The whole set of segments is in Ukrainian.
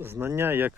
знання як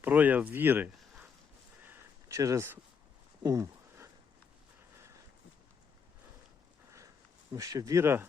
прояв віри через ум. Тому що віра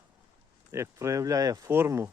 як проявляє форму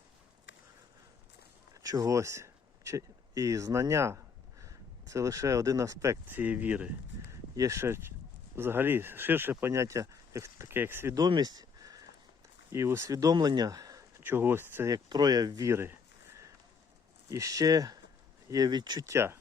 чогось, і знання це лише один аспект цієї віри. Є ще взагалі ширше поняття, як таке як свідомість і усвідомлення чогось це як прояв віри. І ще є відчуття,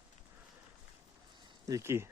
які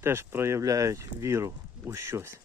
теж проявляють віру у щось.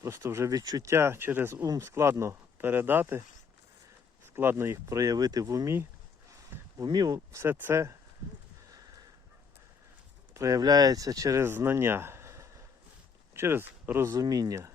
Просто вже відчуття через ум складно передати, складно їх проявити в умі. В умі все це проявляється через знання, через розуміння.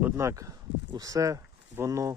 Однак усе воно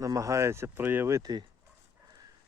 намагається проявити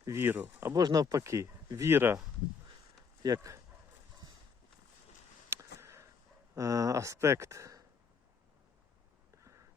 віру. Або ж навпаки, віра як е, аспект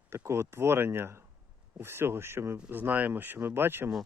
такого творення у всього, що ми знаємо, що ми бачимо.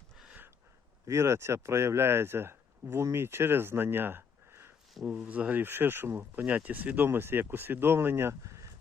Віра ця проявляється в умі через знання, взагалі в ширшому понятті свідомості як усвідомлення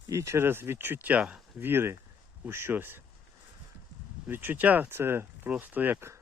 і через відчуття віри у щось. Відчуття це просто як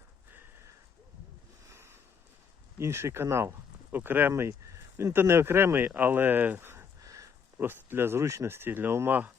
інший канал, окремий. Він то не окремий, але просто для зручності, для ума.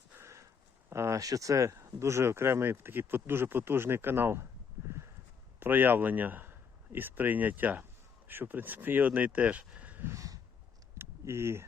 Що це дуже окремий, такий дуже потужний канал проявлення і сприйняття, що в принципі є одне і те ж. І,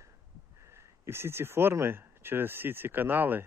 і всі ці форми через всі ці канали,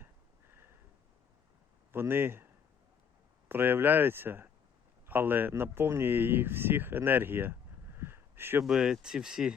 вони проявляються, але наповнює їх всіх енергія, щоб ці всі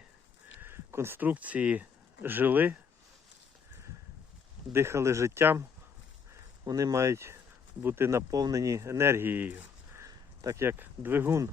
конструкції жили, дихали життям, вони мають бути наповнені енергією, так як двигун.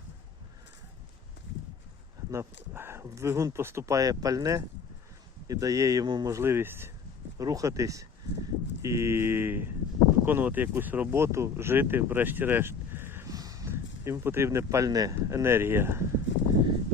В двигун поступає пальне і дає йому можливість рухатись і виконувати якусь роботу, жити, врешті-решт. Йому потрібне пальне, енергія.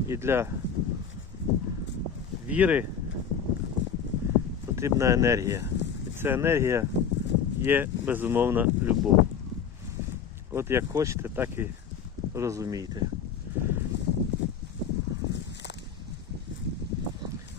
І для віри потрібна енергія. І ця енергія є безумовна любов. От як хочете, так і розумійте.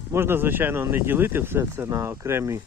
Можна, звичайно, не ділити все це на окремі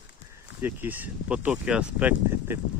якісь потоки, аспекти, типу.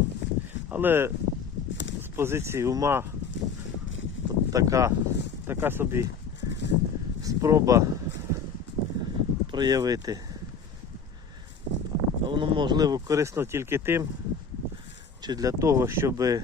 Але з позиції ума от така, така собі спроба проявити. Воно можливо корисно тільки тим, чи для того, щоб е,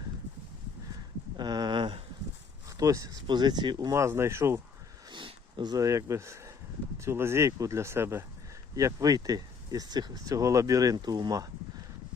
хтось з позиції ума знайшов за, якби, цю лазейку для себе, як вийти із цих, цього лабіринту ума.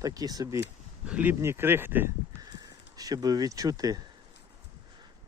Такі собі хлібні крихти, щоб відчути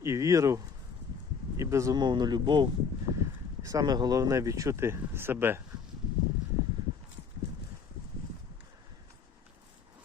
і віру, і безумовну любов. І саме головне відчути себе.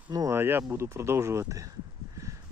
Ну, а я буду продовжувати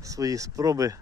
свої спроби.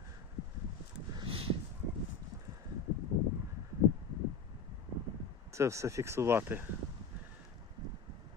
Це все фіксувати.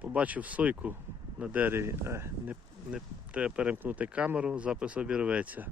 Побачив сойку на дереві, е, не, не треба перемкнути камеру, запис обірветься.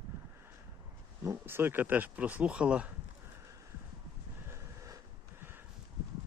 Ну, сойка теж прослухала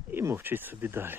і мовчить собі далі.